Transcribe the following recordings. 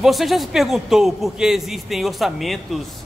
Você já se perguntou por que existem orçamentos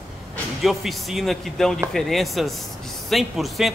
de oficina que dão diferenças de 100%?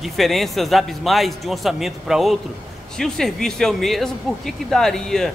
Diferenças abismais de um orçamento para outro? Se o serviço é o mesmo, por que, que daria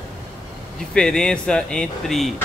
diferença entre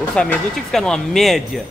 orçamentos? Não tinha que ficar numa média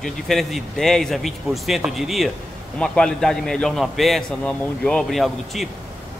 de uma diferença de 10 a 20%, eu diria? Uma qualidade melhor numa peça, numa mão de obra, em algo do tipo?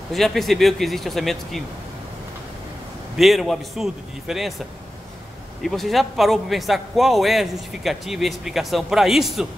Você já percebeu que existem orçamentos que beiram o absurdo de diferença? E você já parou para pensar qual é a justificativa e a explicação para isso?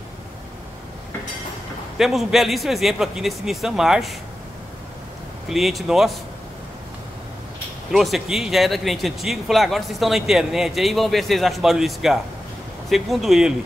Temos um belíssimo exemplo aqui nesse Nissan March, cliente nosso, trouxe aqui, já era cliente antigo, falou, ah, agora vocês estão na internet, aí vamos ver se vocês acham o barulho desse carro. Segundo ele,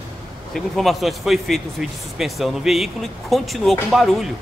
segundo informações, foi feito um serviço de suspensão no veículo e continuou com barulho.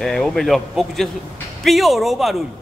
É, ou melhor, pouco dias piorou o barulho.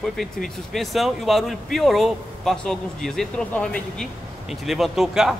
Foi feito serviço de suspensão e o barulho piorou passou alguns dias. Ele trouxe novamente aqui, a gente levantou o carro.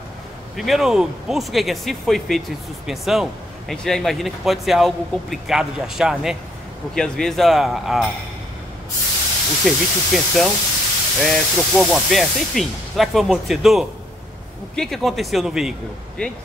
Primeiro pulso que é que é? Se foi feito em suspensão, a gente já imagina que pode ser algo complicado de achar, né? Porque às vezes a, a o serviço de suspensão é, trocou alguma peça, enfim. Será que foi amortecedor? O que, que aconteceu no veículo? Gente,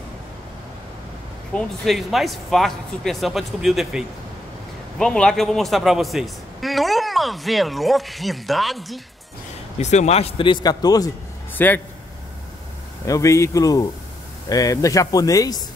foi um dos serviços mais fáceis de suspensão para descobrir o defeito. Vamos lá que eu vou mostrar para vocês. Numa velocidade Nissan March 314, certo? É um veículo é, japonês,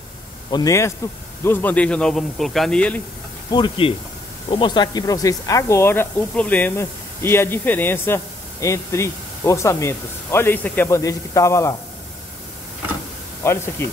honesto. Duas bandejas novas vamos colocar nele. Por quê? Vou mostrar aqui para vocês agora o problema e a diferença entre orçamentos. Olha isso aqui, a bandeja que estava lá. Olha isso aqui.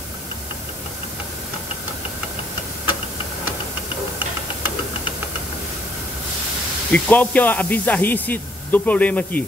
E qual que é a bizarrice do problema aqui?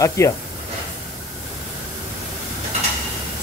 Aqui, ó.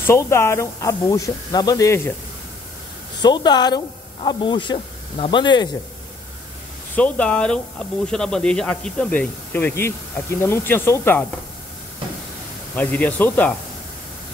Soldaram a bucha na bandeja. Soldaram a bucha na bandeja. Soldaram a bucha na bandeja aqui também. Deixa eu ver aqui. Aqui ainda não tinha soltado. Mas iria soltar.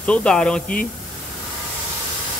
Soldaram aqui.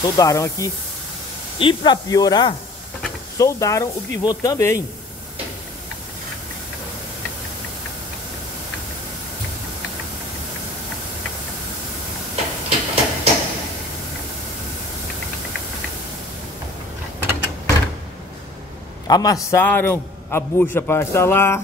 Soldaram aqui. E para piorar, soldaram o pivô também. Amassaram a bucha para instalar.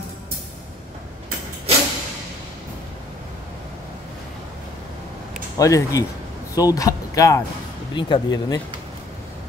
Olha aqui, soldado, cara, brincadeira, né?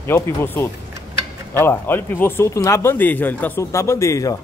Olha o pivô solto. Olha lá, olha o pivô solto na bandeja, ó. ele tá solto na bandeja, ó.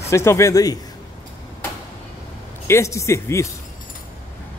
Vocês estão vendo aí? Este serviço,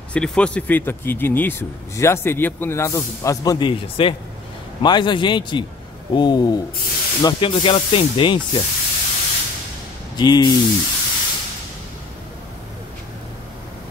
se ele fosse feito aqui de início, já seria condenado às, bandejas, certo? Mas a gente, o, nós temos aquela tendência de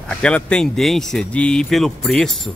aquela tendência de ir pelo preço.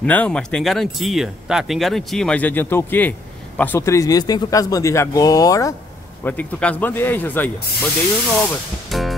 Não, mas tem garantia. Tá, tem garantia, mas adiantou o quê? Passou três meses, tem que trocar as bandejas. Agora vai ter que trocar as bandejas aí, ó. Bandejas novas.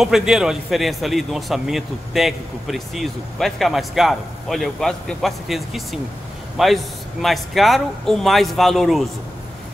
Compreenderam a diferença ali do orçamento técnico preciso? Vai ficar mais caro? Olha, eu quase tenho quase certeza que sim. Mas mais caro ou mais valoroso?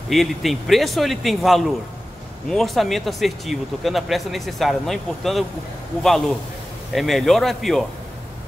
Ele tem preço ou ele tem valor? Um orçamento assertivo, tocando a pressa necessária, não importando o, o valor, é melhor ou é pior?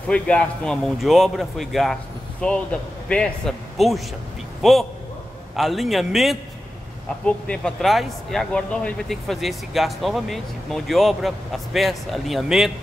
Foi gasto uma mão de obra, foi gasto solda, peça, bucha, pivô, alinhamento, há pouco tempo atrás e agora novamente vai ter que fazer esse gasto novamente, mão de obra, as peças, alinhamento.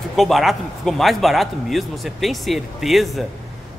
Ficou barato, ficou mais barato mesmo, você tem certeza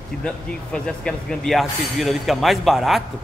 que, que fazer aquelas gambiarras que vocês viram ali fica mais barato?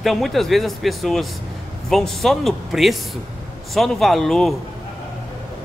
Então muitas vezes as pessoas vão só no preço, só no valor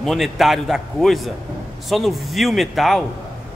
monetário da coisa, só no vil metal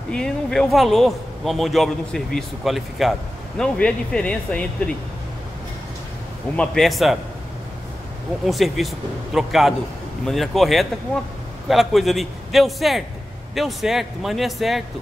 e não vê o valor de uma mão de obra de um serviço qualificado não vê a diferença entre uma peça, um, um serviço trocado de maneira correta com uma, aquela coisa ali. Deu certo, deu certo, mas não é certo.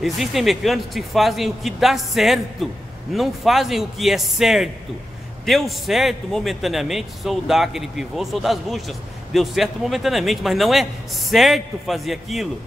Existem mecânicos que fazem o que dá certo, não fazem o que é certo. Deu certo momentaneamente soldar aquele pivô, soldar as buchas. Deu certo momentaneamente, mas não é certo fazer aquilo.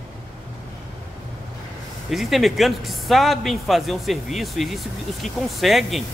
Existem mecânicos que sabem fazer um serviço, existem os que conseguem.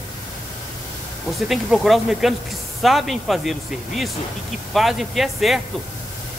Você tem que procurar os mecânicos que sabem fazer o serviço e que fazem o que é certo.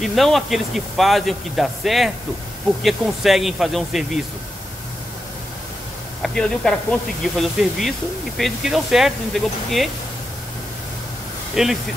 E não aqueles que fazem o que dá certo porque conseguem fazer um serviço. Aquilo ali o cara conseguiu fazer o serviço e fez o que deu certo, entregou para o cliente. Ele se,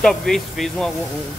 talvez fez um, um,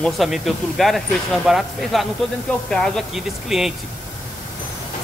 um, orçamento em outro lugar, achou isso mais barato, fez lá. Não estou dizendo que é o caso aqui desse cliente,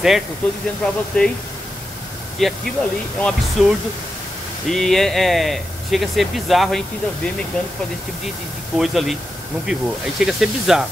certo? Estou dizendo para vocês que aquilo ali é um absurdo e é, é, chega a ser bizarro a gente ainda ver mecânico fazer esse tipo de, de, de coisa ali num pivô. Aí chega a ser bizarro.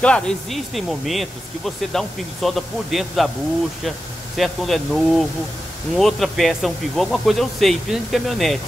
Claro, existem momentos que você dá um pingo de solda por dentro da bucha, certo? Quando é novo, uma outra peça, um pivô, alguma coisa eu sei, principalmente de caminhonete.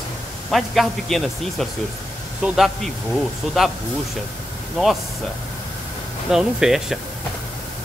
Mas de carro pequeno assim, senhoras e senhores, soldar pivô, soldar bucha, nossa, não, não fecha.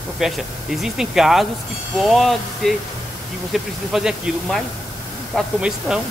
Não fecha. Existem casos que pode ser que você precisa fazer aquilo, mas um caso como esse não.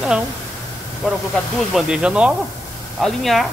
Não. Agora eu vou colocar duas bandejas novas, alinhar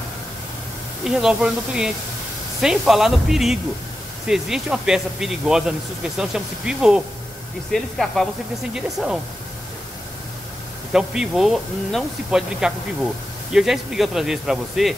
e resolve o problema do cliente. Sem falar no perigo. Se existe uma peça perigosa na suspensão, chama-se pivô. E se ele escapar, você fica sem direção. Então pivô, não se pode brincar com pivô. E eu já expliquei outras vezes para você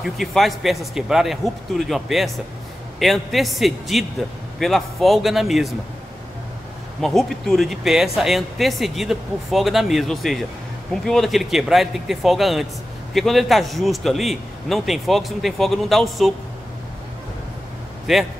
que o que faz peças quebrarem, a ruptura de uma peça, é antecedida pela folga na mesma. Uma ruptura de peça é antecedida por folga na mesma, ou seja, um pivô daquele quebrar, ele tem que ter folga antes. Porque quando ele está justo ali, não tem folga, se não tem folga, não dá o soco. Certo?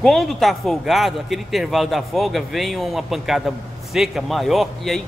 Quando está folgado, aquele intervalo da folga vem uma pancada seca maior e aí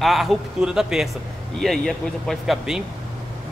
a ruptura da peça. E aí a coisa pode ficar bem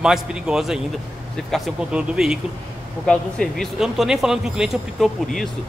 mais perigosa ainda, você ficar sem o controle do veículo por causa do serviço. Eu não estou nem falando que o cliente optou por isso.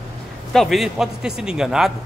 Talvez ele pode ter sido enganado.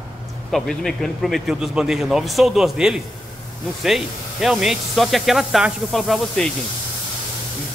Talvez o mecânico prometeu duas bandejas novas e soldou as dele. Não sei. Realmente, só que aquela taxa que eu falo para vocês, gente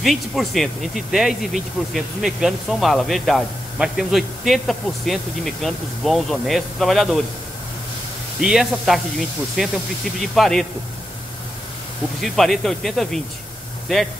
20%, entre 10 e 20% dos mecânicos são mala, verdade. Mas temos 80% de mecânicos bons, honestos, trabalhadores. E essa taxa de 20% é um princípio de Pareto. O princípio de Pareto é 80-20, certo?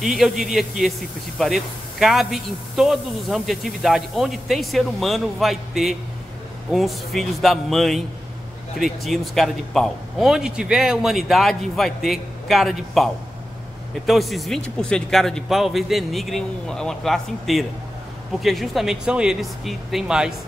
E eu diria que esse princípio de Pareto cabe em todos os ramos de atividade. Onde tem ser humano, vai ter uns filhos da mãe cretinos, cara de pau. Onde tiver humanidade, vai ter cara de pau. Então esses 20% de cara de pau talvez denigrem uma, uma classe inteira. Porque justamente são eles que têm mais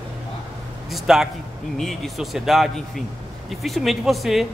destaque em mídia, em sociedade, enfim. Dificilmente você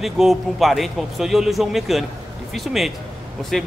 ligou para um parente, para uma pessoa e elogiou um mecânico. Dificilmente. Você,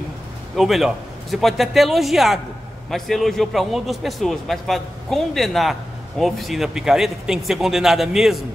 ou melhor, você pode até elogiado, mas você elogiou para uma ou duas pessoas. Mas para condenar uma oficina picareta, que tem que ser condenada mesmo,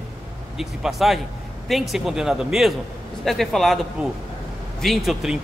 diga de passagem, tem que ser condenada mesmo, você deve ter falado por 20 ou 30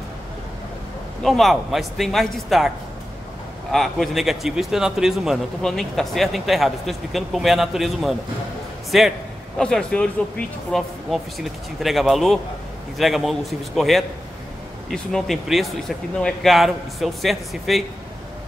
normal, mas tem mais destaque a coisa negativa. Isso é natureza humana. Não estou falando nem que está certo nem que está errado. Estou explicando como é a natureza humana. Certo? Então, senhoras e senhores, opte por uma oficina que te entrega valor, que entrega o serviço correto. Isso não tem preço, isso aqui não é caro, isso é o certo a ser feito.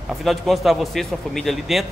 Afinal de contas, está você e sua família ali dentro.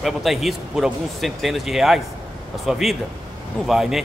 Vai botar em risco por alguns centenas de reais na sua vida? Não vai, né?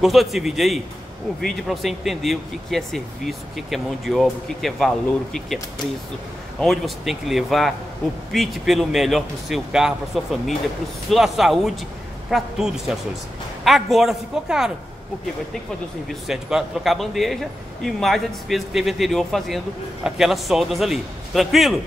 Gostou desse vídeo aí? um vídeo para você entender o que, que é serviço, o que, que é mão de obra, o que, que é valor, o que, que é preço, aonde você tem que levar o pitch pelo melhor para o seu carro, para sua família, para sua saúde, para tudo, senhores. Agora ficou caro, porque vai ter que fazer o serviço certo, trocar a bandeja e mais a despesa que teve anterior fazendo aquelas soldas ali. Tranquilo?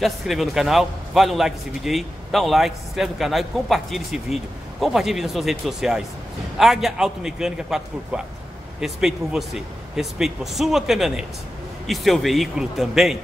Já se inscreveu no canal? Vale um like esse vídeo aí, dá um like, se inscreve no canal e compartilhe esse vídeo. Compartilhe nas suas redes sociais. Águia Automecânica 4x4 respeito por você, respeito por sua caminhonete e seu veículo também.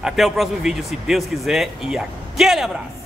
Até o próximo vídeo, se Deus quiser, e aquele abraço!